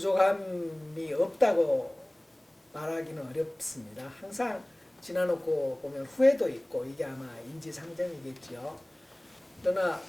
부족함이 없다고 말하기는 어렵습니다. 항상 지나놓고 보면 후회도 있고 이게 아마 인지상정이겠지요. 그러나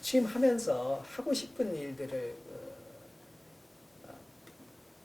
취임하면서 하고 싶은 일들을 어,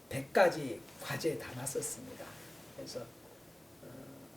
100가지 과제에 담았었습니다. 그래서 어,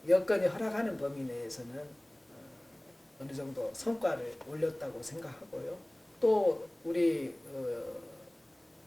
여건이 허락하는 범위 내에서는 어, 어느 정도 성과를 올렸다고 생각하고요. 또 우리 어,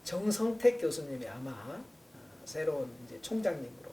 정성택 교수님이 아마 어, 새로운 이제 총장님으로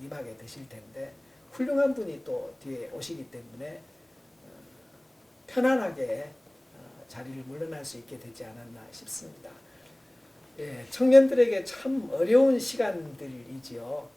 임하게 되실 텐데 훌륭한 분이 또 뒤에 오시기 때문에 어, 편안하게 어, 자리를 물러날 수 있게 되지 않았나 싶습니다. 예, 청년들에게 참 어려운 시간들이지요.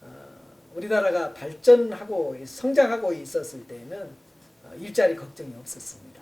어, 우리나라가 발전하고 성장하고 있었을 때는 어, 일자리 걱정이 없었습니다.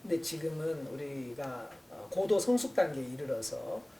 근데 지금은 우리가 어, 고도 성숙 단계에 이르러서 어,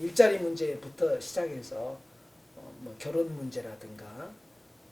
일자리 문제부터 시작해서 어, 뭐 결혼 문제라든가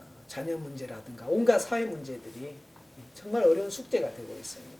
어, 자녀 문제라든가 온갖 사회 문제들이 정말 어려운 숙제가 되고 있습니다.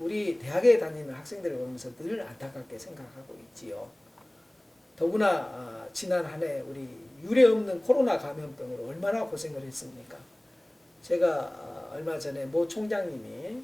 우리 대학에 다니는 학생들을 보면서 늘 안타깝게 생각하고 있지요. 더구나 아, 지난 한 해 우리 유례 없는 코로나 감염병으로 얼마나 고생을 했습니까? 제가 아, 얼마 전에 모 총장님이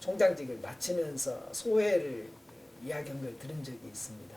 총장직을 마치면서 소회를 이야기한 걸 들은 적이 있습니다.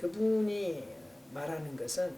그분이 말하는 것은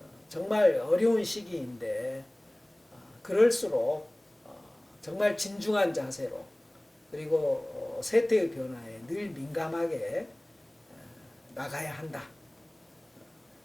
어, 정말 어려운 시기인데 어, 그럴수록 어, 정말 진중한 자세로 그리고 어, 세태의 변화에 늘 민감하게 어, 나가야 한다.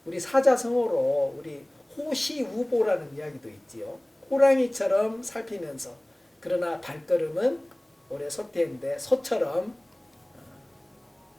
우리 사자성어로 우리 호시우보라는 이야기도 있지요. 호랑이처럼 살피면서 그러나 발걸음은 올해 소태인데 소처럼 어,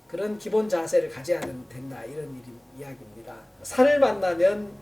그런 기본 자세를 가져야 된다 이런 이야기입니다. 산을 만나면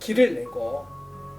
길을 내고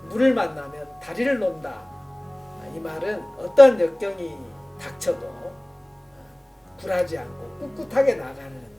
물을 만나면 다리를 논다. 아, 이 말은 어떠한 역경이 닥쳐도 어, 굴하지 않고 꿋꿋하게 나가는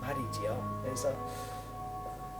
말이지요. 그래서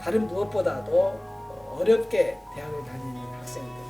다른 무엇보다도 어렵게 대학을 다니는 학생들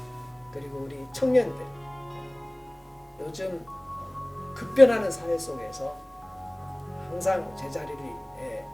그리고 우리 청년들 요즘 급변하는 사회 속에서 항상 제자리를 예,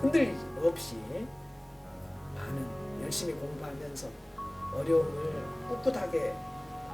흔들리지 없이 많은 열심히 공부하면서 어려움을 꿋꿋하게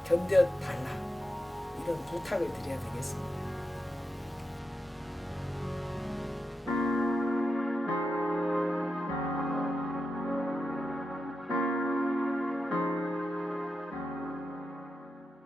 견뎌달라 이런 부탁을 드려야 되겠습니다.